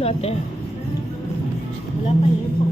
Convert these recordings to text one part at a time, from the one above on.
Ano ate? Wala pa yun po.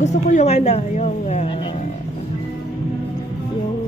Gusto ko yung ano, yung... ah, yung...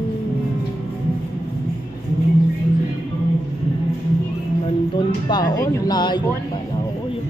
Nandun pa, oh, Alin yung layo pala. Oo, yung...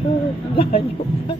yung layo pa.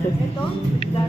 Ito,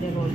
Dali roll.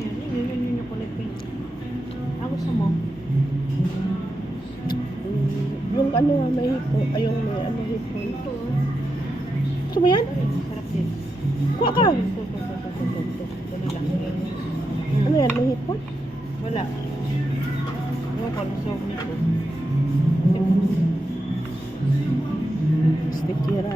Ayan, yun, yun, yun, yun, yung kulay pink. Ah, gusto mo? Mm, Yung ano, may hipon. Ay, yung may ano, hipon. Ito. oh. Gusto mo yan? Sarap din. Kuha ka. Dali lang. Ano yan, may hipon? Wala. Ewan ko, nasog nito. Sticky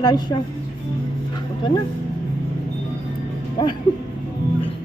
Rice siya. Ito na.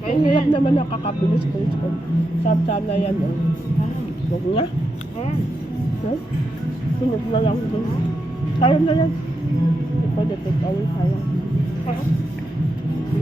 Kaya hirap naman nakakabilis ko. Sab-sab na yan. Oh. Huwag ayan. Huh? Sunod na lang dun. Sayang na yan. Hindi pwede take away. Sayang. Na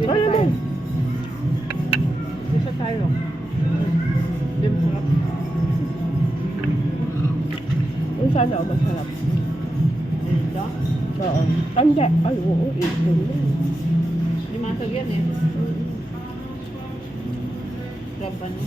Sayang din. Isa tayo. Hindi mo sarap. Yung sana masarap. Ito? Oo. Tanda. Ay, oo. Ipon na. Limatag yan eh. Ano?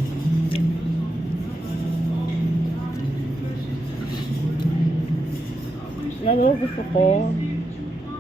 Yan yung gusto ko.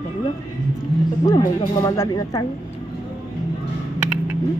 Yan na. Ito mo, kanin. nagmamadali na tayo. Hmm?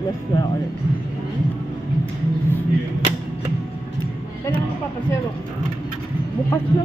Mas na ulit. Kailangan mo papasero. Bukas na.